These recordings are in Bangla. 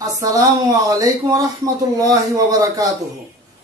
আসসালামু আলাইকুম রহমতুল্লাহ ওবরাকাতুহ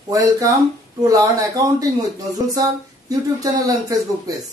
welcome to learn accounting with Nazrul sir YouTube channel and Facebook page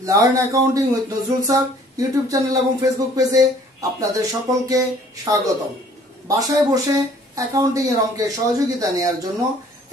learn accounting with Nazrul sir YouTube channel এবং ফেসবুক পেজে আপনাদের সকলকে স্বাগতম। বাসায় বসে অ্যাকাউন্টিং এর অঙ্কে সহযোগিতা নেওয়ার জন্য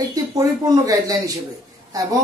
একটি পরিপূর্ণ গাইডলাইন হিসেবে এবং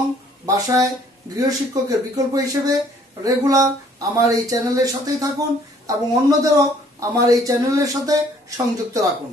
বাসায় গৃহশিক্ষকের বিকল্প হিসেবে রেগুলার আমার এই চ্যানেলের সাথেই থাকুন এবং অন্যদেরও আমার এই চ্যানেলের সাথে সংযুক্ত রাখুন।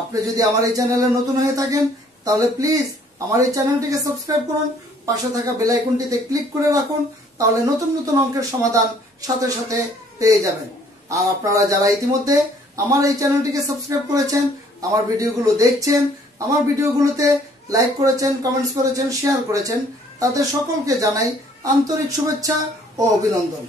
আপনি যদি আমার এই চ্যানেলে নতুন হয়ে থাকেন, তাহলে প্লিজ আমার এই চ্যানেলটিকে সাবস্ক্রাইব করুন, পাশে থাকা বেল আইকনটিতে ক্লিক করে রাখুন, তাহলে নতুন নতুন অঙ্কের সমাধান সাথে সাথে পেয়ে যাবেন। আর আপনারা যারা ইতিমধ্যে আমার এই চ্যানেলটিকে সাবস্ক্রাইব করেছেন, আমার ভিডিওগুলো দেখছেন, আমার ভিডিওগুলোতে লাইক করেছেন, কমেন্টস করেছেন, শেয়ার করেছেন, তাদের সকলকে জানাই আন্তরিক শুভেচ্ছা ও অভিনন্দন।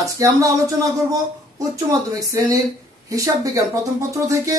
আজকে আমরা আলোচনা করব উচ্চ মাধ্যমিক শ্রেণির হিসাব বিজ্ঞান প্রথম পত্র থেকে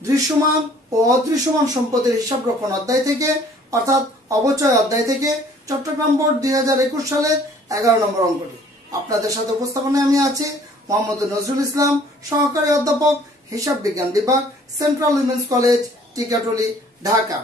দৃশ্যমান ও অদৃশ্যমান সম্পদের হিসাব রক্ষণ অধ্যায় থেকে, অর্থাৎ অবচয় অধ্যায় থেকে চট্টগ্রাম বোর্ড দুই হাজার একুশ সালের এগারো নম্বর অঙ্কটি। আপনাদের সাথে উপস্থাপনায় আমি আছি মোহাম্মদ নজরুল ইসলাম, সহকারী অধ্যাপক, হিসাব বিজ্ঞান বিভাগ, Central Women's College, Tikatuli, Dhaka.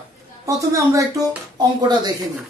প্রথমে আমরা একটু অঙ্কটা দেখে নিই।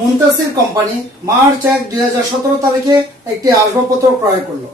মুন্তাসির কোম্পানি মার্চ এক দুই তারিখে একটি আসবাবপত্র ক্রয় করল।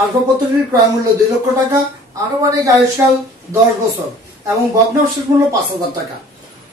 আসবাবপত্রটির ক্রয় মূল্য দুই লক্ষ টাকা, আনুমানিক আয়ুষ্কাল দশ বছর এবং ভগ্নাংশের মূল্য পাঁচ হাজার টাকা।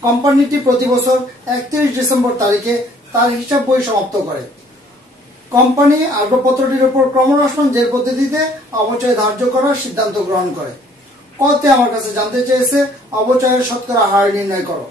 কোম্পানিটি প্রতি বছর একত্রিশ ডিসেম্বর তারিখে তার হিসাব বই সমাপ্ত করে। কোম্পানি আসবাবপত্রটির উপর ক্রমহ্রাসমান যে পদ্ধতিতে অবচয় ধার্য করার সিদ্ধান্ত গ্রহণ করে। কতে আমার কাছে জানতে চেয়েছে, অবচয়ের শতকরা হার নির্ণয় করো।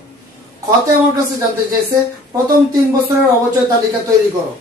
খতে আমার কাছে জানতে চেয়েছে, প্রথম তিন বছরের অবচয় তালিকা তৈরি করো।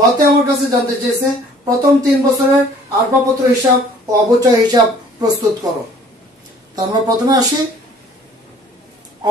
গতে আমার কাছে জানতে চেয়েছে প্রথম তিন বছরের আসবাবপত্র হিসাব ও অবচয় হিসাব প্রস্তুত করো। তো আমরা প্রথমে আসি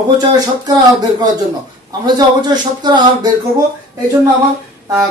অবচয় শতকরা হার বের করার জন্য। আমরা যে অবচয় শতকরা হার বের করব, এই জন্য আমার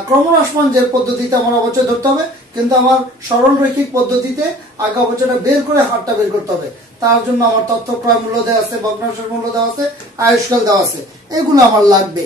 ক্রমহ্রাসমান যে পদ্ধতিতে আমার অবচয় ধরতে হবে, কিন্তু আমার সরল রৈখিক পদ্ধতিতে আগে অবচয়টা বের করে হারটা বের করতে হবে। তার জন্য আমার তথ্য ক্রয় মূল্য দেওয়া আছে ভগ্নাংশের মূল্য দেওয়া আছে, আয়ুষ্কাল দেওয়া আছে। এগুলো আমার লাগবে।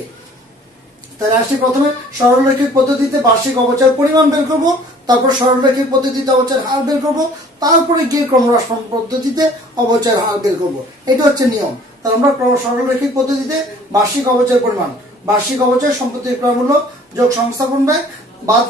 তাহলে আসি প্রথমে সরলরৈখিক পদ্ধতিতে বার্ষিক অবচয়ের পরিমাণ বের করব, তারপর সরলরৈখিক পদ্ধতিতে অবচার হার বের করব, তারপরে গিয়ে ক্রমহ্রাসমান পদ্ধতিতে অবচয়ের হার বের করব। এটা হচ্ছে নিয়ম। তাহলে আমরা সরলরৈখিক পদ্ধতিতে বার্ষিক অবচয়ের পরিমাণ, বার্ষিক অবচয় সম্পত্তির ক্রয় মূল্য যোগ সংস্থাপন ব্যয় বাদ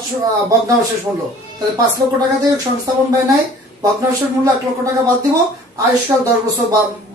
ভগ্নাবশেষ মূল্য। তাহলে পাঁচ লক্ষ টাকা থেকে সংস্থাপন ব্যয় নাই, ভগ্নাবশেষ মূল্য এক লক্ষ টাকা বাদ দিব, আয়ুষ্কাল দশ বছর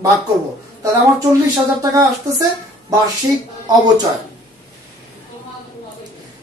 ভাগ করব। তাহলে আমার চল্লিশ হাজার টাকা আসতেছে বার্ষিক অবচয়।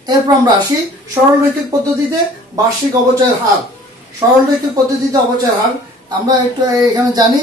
এরপর আমরা আসি সরলরৈখিক পদ্ধতিতে বার্ষিক অবচয়ের হার। সরলরৈখিক পদ্ধতিতে অবচয়ের হার আমরা একটু এখানে জানি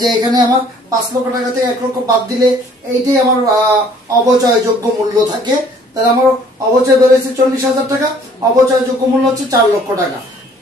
যে এখানে আমার পাঁচ লক্ষ টাকা থেকে এক লক্ষ বাদ দিলে এইটাই আমার আহ, অবচয় যোগ্য মূল্য থাকে। তাহলে আমার অবচয় বেরোচ্ছে চল্লিশ হাজার টাকা অবচয় যোগ্য মূল্য হচ্ছে চার লক্ষ টাকা।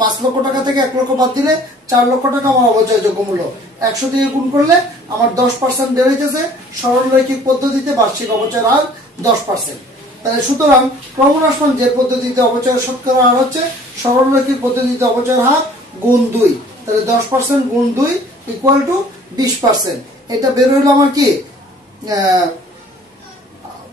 পাঁচ লক্ষ টাকা থেকে এক লক্ষ বাদ দিলে চার লক্ষ টাকা আমার অবচয় যোগ্য মূল্য। একশো দিয়ে গুণ করলে আমার দশ পার্সেন্ট বেরোইতেছে সরলরৈখিক পদ্ধতিতে বার্ষিক অবচয়ের হার দশ পার্সেন্ট তাহলে সুতরাং ক্রমহ্রাসমান যে পদ্ধতিতে অবচয়ের শতকরা হার হচ্ছে সরলরৈখিক পদ্ধতিতে অবচয়ের হার গুণ দুই। তাহলে দশ পার্সেন্ট গুণ দুই ইকুয়াল টু বিশ পার্সেন্ট এটা বের হইল আমার কি?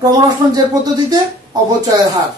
ক্রমহ্রাসমান যে পদ্ধতিতে অপচয়ের হার।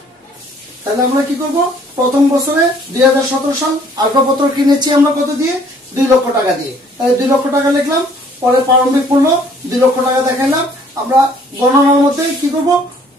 তাহলে আমরা কি করব? প্রথম বছরে দুই হাজার সতেরো সাল আসবাবপত্র কিনেছি আমরা কত দিয়ে? দুই লক্ষ টাকা দিয়ে। তাহলে দুই লক্ষ টাকা লিখলাম, পরে প্রারম্ভিক মূল্য দুই লক্ষ টাকা দেখাইলাম। আমরা গণনার মধ্যে কি করব?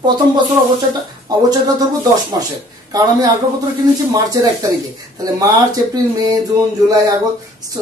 প্রথম বছর অবচয়টা অবচয়টা ধরবো দশ মাসের। কারণ আমি আসবাবপত্র কিনেছি মার্চের এক তারিখে। তাহলে March, April, May, June, July, August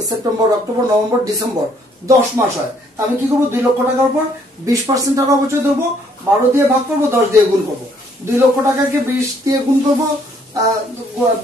September, October, November, December, দশ মাস হয়। আমি কি করব? দুই লক্ষ টাকার উপর বিশ পার্সেন্ট টাকা অবচয় দেবো বারো দিয়ে ভাগ করব, দশ দিয়ে গুণ করব। দুই লক্ষ টাকাকে বিশ দিয়ে গুণ করব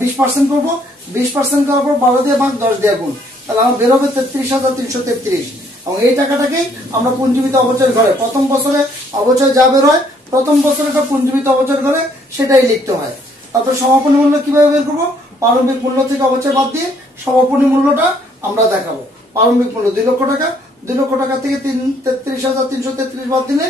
বিশ পার্সেন্ট করব, বিশ পার্সেন্ট করার পর বারো দিয়ে ভাগ, দশ দিয়ে গুণ। তাহলে আমার বেরোবে তেত্রিশ হাজার তিনশো তেত্রিশ। এবং এই টাকাটাকেই আমরা পুঞ্জীবিত অবচয় ঘরে, প্রথম বছরে অবচয় যা বের হয় প্রথম বছরে একটা পুঞ্জীবিত অবচয় করে সেটাই লিখতে হয়। তারপর সমাপনী মূল্য কীভাবে বের করব? প্রারম্ভিক মূল্য থেকে অবচয় বাদ দিয়ে সমাপনী মূল্যটা আমরা দেখাবো। প্রারম্ভিক মূল্য দুই লক্ষ টাকা। দুই লক্ষ টাকা থেকে তিন তেত্রিশ হাজার তিনশো তেত্রিশ বাদ দিলে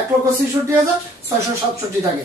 এক লক্ষ ছেষট্টি হাজার ছয়শো সাতষট্টি থাকে।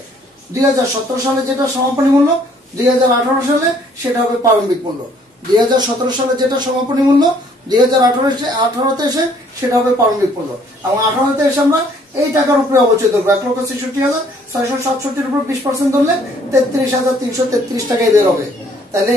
দুই হাজার সতেরো সালে যেটা সমাপনী মূল্য, দুই হাজার আঠারো সালে সেটা হবে প্রারম্ভিক মূল্য। দুই হাজার সতেরো সালে যেটা সমাপনী মূল্য দুই হাজার আঠারো আঠারোতে এসে সেটা হবে প্রারম্ভিক মূল্য এবং আঠারোতে এসে আমরা এই টাকার উপরে অবচয় ধরবো এক লক্ষ ছেষট্টি হাজার ছয়শো সাতষট্টির উপর বিশ পার্সেন্ট ধরলে তেত্রিশ হাজার তিনশো তেত্রিশ টাকায় বের হবে। তাহলে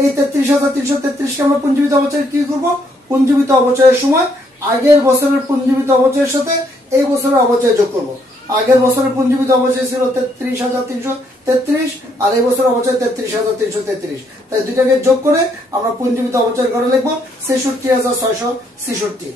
এই তেত্রিশ হাজার তিনশো তেত্রিশকে আমরা পুঞ্জীবিত অবচয় কি করব? পুঞ্জীবিত অবচয়ের সময় আগের বছরের পুঞ্জীবিত অবচয়ের সাথে এই বছরের অবচয় যোগ করব। আগের বছরের পুঞ্জীবিত অবচয় ছিল তেত্রিশ হাজার তিনশো তেত্রিশ, আর এই বছর অবচয় তেত্রিশ হাজার তিনশো তেত্রিশ। তাই দুইটাকে যোগ করে আমরা পুঞ্জীবিত অবচয় করে লিখব ছেষট্টি হাজার ছয়শো ছেষট্টি।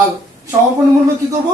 আর সমাপনী মূল্য কি করব?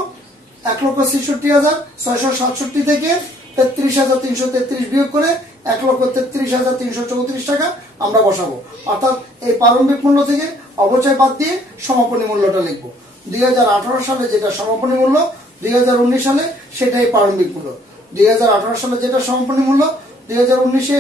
এক লক্ষ ছেষট্টি হাজার ছয়শো সাতষট্টি থেকে তেত্রিশ হাজার তিনশো তেত্রিশ বিয়োগ করে এক লক্ষ তেত্রিশ হাজার তিনশো চৌত্রিশ টাকা আমরা বসাবো। অর্থাৎ এই প্রারম্ভিক মূল্য থেকে অবচয় বাদ দিয়ে সমাপনী মূল্যটা লিখব। দুই হাজার আঠারো সালে যেটা সমাপনী মূল্য দুই হাজার উনিশ সালে সেটাই প্রারম্ভিক মূল্য। দুই হাজার আঠারো সালে যেটা সমাপনী মূল্য, দুই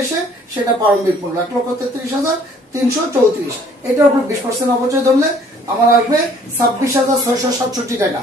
এসে সেটা প্রারম্ভিক মূল্য। এক লক্ষ তেত্রিশ হাজার তিনশো চৌত্রিশ। এটার উপর বিশ পার্সেন্ট অবচয় ধরলে আমার আসবে ছাব্বিশ হাজার ছয়শো সাতষট্টি টাকা।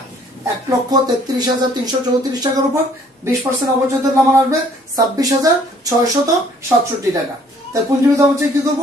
এক লক্ষ তেত্রিশ হাজার তিনশো চৌত্রিশ টাকার উপর বিশ পার্সেন্ট অবচয় ধরলে আমার আসবে ছাব্বিশ হাজার ছয়শত সাতষট্টি টাকা। তাই পুঞ্জীবিত অবচয় কি করব?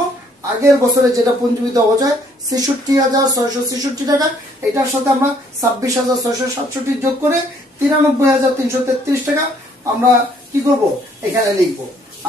আগের বছরে যেটা পুঞ্জীবিত অবচয় ছেষট্টি হাজার ছয়শো ছেষট্টি টাকা। এটার সাথে আমরা ছাব্বিশ হাজার ছয়শো সাতষট্টি যোগ করে তিরানব্বই হাজার তিনশো তেত্রিশ টাকা। আমরা কি করব? এখানে লিখব।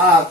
আর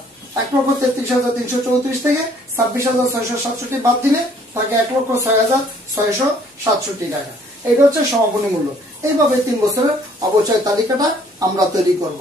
এক লক্ষ তেত্রিশ হাজার তিনশো চৌত্রিশ থেকে ছাব্বিশ হাজার ছয়শো সাতষট্টি বাদ দিলে থাকে এক লক্ষ ছয় হাজার ছয়শো সাতষট্টি টাকা। এটা হচ্ছে সমাপনী মূল্য। এইভাবে তিন বছরের অবচয় তালিকাটা আমরা তৈরি করব।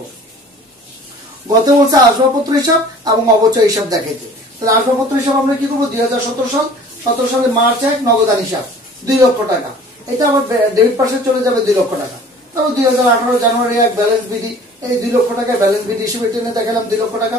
গত বছর আসবাবপত্র হিসাব এবং অবচয় হিসাব দেখাইতে তাহলে আসবাবপত্র হিসাব আমরা কি করব? দুই হাজার সতেরো সাল, সতেরো সালে মার্চ এক, নগদান হিসাব, দুই লক্ষ টাকা। এটা আবার ডেবিট পাশে চলে যাবে দুই লক্ষ টাকা। তারপর দুই হাজার আঠারো জানুয়ারি এক ব্যালেন্স বিধি, এই দুই লক্ষ টাকা ব্যালেন্স বিধি হিসেবে টেনে দেখালাম দুই লক্ষ টাকা।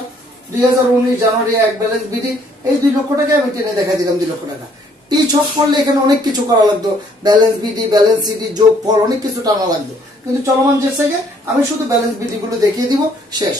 দুই হাজার উনিশ জানুয়ারি এক ব্যালেন্স বিধি, এই দুই লক্ষ টাকা আমি টেনে দেখা দিলাম দুই লক্ষ টাকা। টি ছক করলে এখানে অনেক কিছু করা লাগতো। ব্যালেন্স বিধি ব্যালেন্স সিডি যোগ ফল, অনেক কিছু টানা লাগতো। কিন্তু চলমান যে থেকে আমি শুধু ব্যালেন্স বিধি গুলো দেখিয়ে দিব, শেষ।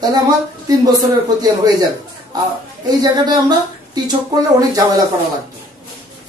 তাহলে আমার তিন বছরের খতিয়ান হয়ে যাবে। আর এই জায়গাটায় আমরা টি ছক করলে অনেক ঝামেলা করা লাগতো।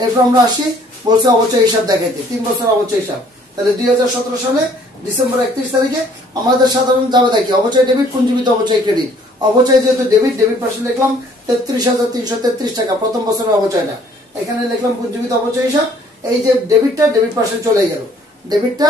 এরপর আমরা আসি, বলছে অবচয় হিসাব দেখাইতে। তিন বছর অবচয় হিসাব। তাহলে দু হাজার সতেরো সালে ডিসেম্বর একত্রিশ তারিখে আমাদের সাধারণ যাবে দেখি, অবচয় ডেবিট পুঞ্জীবিত অবচয় ক্রেডিট। অবচয় যেহেতু ডেবিট ডেবিট পাশে লিখলাম তেত্রিশ হাজার তিনশো তেত্রিশ টাকা, প্রথম বছরের অবচয়টা এখানে লিখলাম পুঞ্জীবিত অবচয় হিসাব, এই যে ডেবিটটা ডেবিট পাশে চলে গেল। ডেবিটটা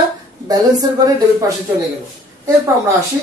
ব্যালেন্সের করে ডেবিট পাশে চলে গেল। এরপর আমরা আসি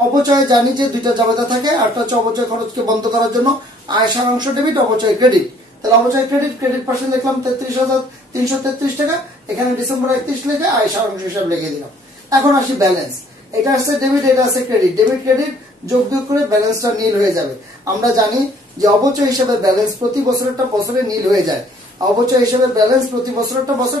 অবচয় জানি যে দুইটা জাবেদা থাকে আরটা হচ্ছে অবচয় খরচকে বন্ধ করার জন্য আয় সারাংশ ডেবিট অবচয় ক্রেডিট তাহলে অবচয় ক্রেডিট ক্রেডিট পার্সেন্ট লিখলাম তেত্রিশ হাজার তিনশো তেত্রিশ টাকা, এখানে ডিসেম্বর একত্রিশ লিখে আয় সারাংশ হিসাব লিখে দিলাম। এখন আসি ব্যালেন্স এটা আসছে ডেবিট এটা আছে ক্রেডিট ডেবিট ক্রেডিট যোগ বিয়োগ করে ব্যালেন্সটা নীল হয়ে যাবে। আমরা জানি যে অবচয় হিসেবে ব্যালেন্স প্রতি বছরেরটা বছরে নীল হয়ে যায়। অবচয় হিসেবে ব্যালেন্স প্রতি বছরেরটা বছর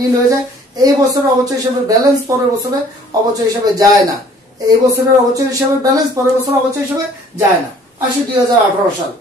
নীল হয়ে যায়। এই বছরের অবচয় হিসেবে ব্যালেন্স পরের বছরে অবচয় হিসেবে যায় না। এই বছরের অবচয় হিসেবে ব্যালেন্স পরের বছর অবচয় হিসেবে যায় না। আসি দুই সাল।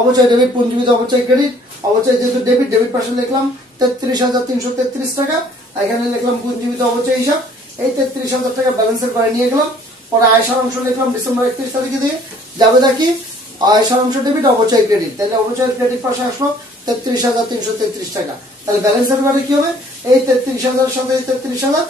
অবচয় ডেবিট পুঞ্জীবিত অবচয় ক্রেডিট অবচয় যেহেতু ডেবিট ডেবিট পাশে লিখলাম, তেত্রিশ হাজার তিনশো তেত্রিশ টাকা। এখানে লিখলাম পুঞ্জীবিত অবচয় হিসাব। এই তেত্রিশ হাজার টাকা ব্যালেন্সের করে নিয়ে গেলাম। পরে আয় সারাংশ লিখলাম ডিসেম্বর একত্রিশ তারিখে দিয়ে। যাবে দেখি আয় সারাংশ ডেবিট অবচয় ক্রেডিট তাহলে অবচয় ক্রেডিট পাশে আসলো তেত্রিশ হাজার তিনশো তেত্রিশ টাকা। তাহলে ব্যালেন্সের বারে কি হবে? এই তেত্রিশ হাজার সাথে তেত্রিশ হাজার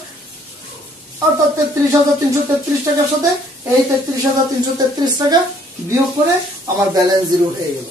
অর্থাৎ তেত্রিশ হাজার তিনশো তেত্রিশ টাকার সাথে এই তেত্রিশ হাজার তিনশো তেত্রিশ টাকা বিয়োগ করে আমার ব্যালেন্স জিরো হয়ে গেল।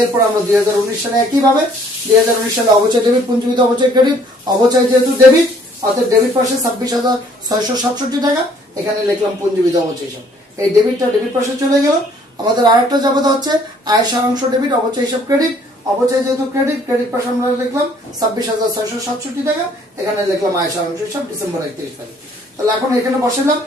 এরপর আমরা দুই হাজার উনিশ সালে একইভাবে দুই হাজার উনিশ সালে অবচয় ডেবিট পুঞ্জীবিত অবচয় ক্রেডিট অবচয় যেহেতু ডেবিট অর্থাৎ ডেবিট পাশে ছাব্বিশ হাজার ছয়শো সাতষট্টি টাকা, এখানে লিখলাম পুঞ্জীবিত অবচয় হিসাব। এই ডেবিটটা ডেবিট পাশে চলে গেল। আমাদের আরেকটা জাবেদা হচ্ছে আয় সারাংশ ডেবিট অবচয় হিসাব ক্রেডিট অবচয় যেহেতু ক্রেডিট ক্রেডিট পাশে আমরা লিখলাম ছাব্বিশ হাজার ছয়শো সাতষট্টি টাকা, এখানে লিখলাম আয় সারাংশ হিসাব, ডিসেম্বর একত্রিশ তারিখ। তাহলে এখন এখানে বসালাম।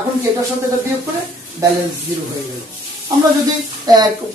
এখন কি এটার সাথে এটা বিয়োগ করে ব্যালেন্স জিরো হয়ে গেল। আমরা যদি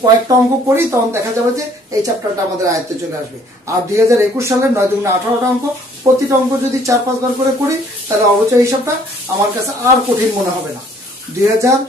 কয়েকটা অঙ্ক করি, তখন দেখা যাবে যে এই চ্যাপ্টারটা আমাদের আয়ত্তে চলে আসবে। আর দুই হাজার একুশ সালের নয় দুগুণ আঠারোটা অঙ্ক, প্রতিটা অঙ্ক যদি চার পাঁচবার করে করি, তাহলে অবচয় হিসাবটা আমার কাছে আর কঠিন মনে হবে না। দুই হাজার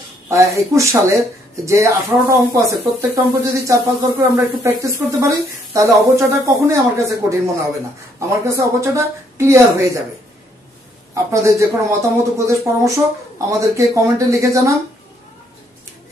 একুশ সালের যে আঠারোটা অঙ্ক আছে, প্রত্যেকটা অঙ্ক যদি চার পাঁচবার করে আমরা একটু প্র্যাকটিস করতে পারি, তাহলে অবচয়টা কখনোই আমার কাছে কঠিন মনে হবে না। আমার কাছে অবচয়টা ক্লিয়ার হয়ে যাবে। আপনাদের যে কোনো মতামত, উপদেশ, পরামর্শ আমাদেরকে কমেন্টে লিখে জানান।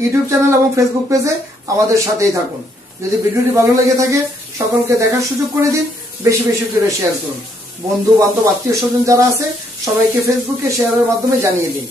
ইউটিউব চ্যানেল এবং ফেসবুক পেজে আমাদের সাথেই থাকুন। যদি ভিডিওটি ভালো লেগে থাকে, সকলকে দেখার সুযোগ করে দিন। বেশি বেশি করে শেয়ার করুন। বন্ধু, বান্ধব, আত্মীয় স্বজন যারা আছে, সবাইকে ফেসবুকে শেয়ারের মাধ্যমে জানিয়ে দিন।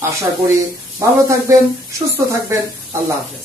আশা করি ভালো থাকবেন, সুস্থ থাকবেন। আল্লাহ হাফেজ।